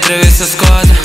вітри від соскота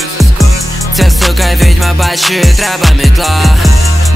Ця сука відьма бачить, треба мітла.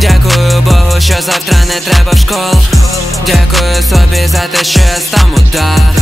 Дякую Богу, що завтра не треба в школу Дякую собі за те, що я став мудак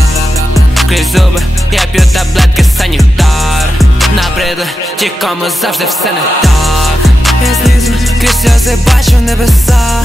Крізь зуби, я п'ю таблетки санітар. Набридли ті, кому завжди все не так. Я знизу крізь сльози бачу небеса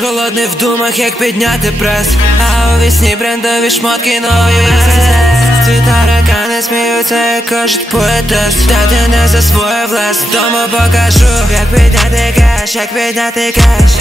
Коли голодний в думах, як підняти прес. А уві сні брендові шмотки нові ці таракани сміються і кажуть поетес. Та ти не засвоїв лес, тому покажу Як підняти кеш, як підняти кеш.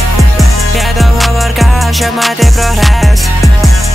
Я довго воркав, щоб мати прогрес.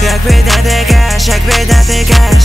Як підняти кеш, як підняти кеш.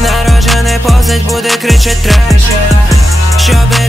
Народжений повзать буде кричать треш. Щоб літати,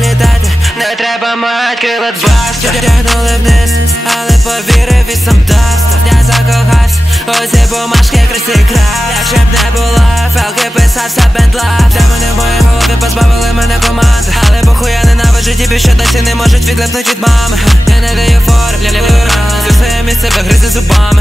не треба мать два Тягнули вниз, але повірив і сам даст Я закохався, оці бумажки красі крав Якщо б не було, фелки писався бендла. Демони в моїй голові позбавили мене команди. Але похуй я ненавиджу ті, що досі не можуть відлипнути від мами. Я не даю фор, лівлю ран Зі своє місце вигризи зубами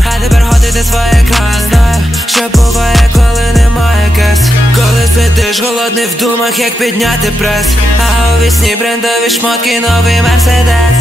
сидиш голодний в думах, як підняти прес. А уві сні брендові шмотки, новий мерседес.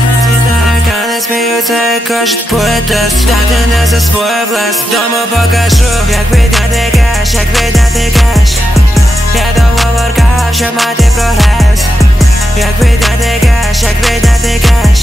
Таракани сміються і кажуть поетес. Та ти не засвоїв лес, тому покажу Як підняти кеш, як підняти кеш. Я довго воркав, щоб мати прогрес. Як підняти кеш, як підняти кеш.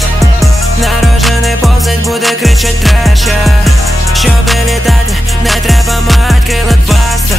Народжений повзать буде кричать треш yeah. Щоб літати, не треба мать крила дваста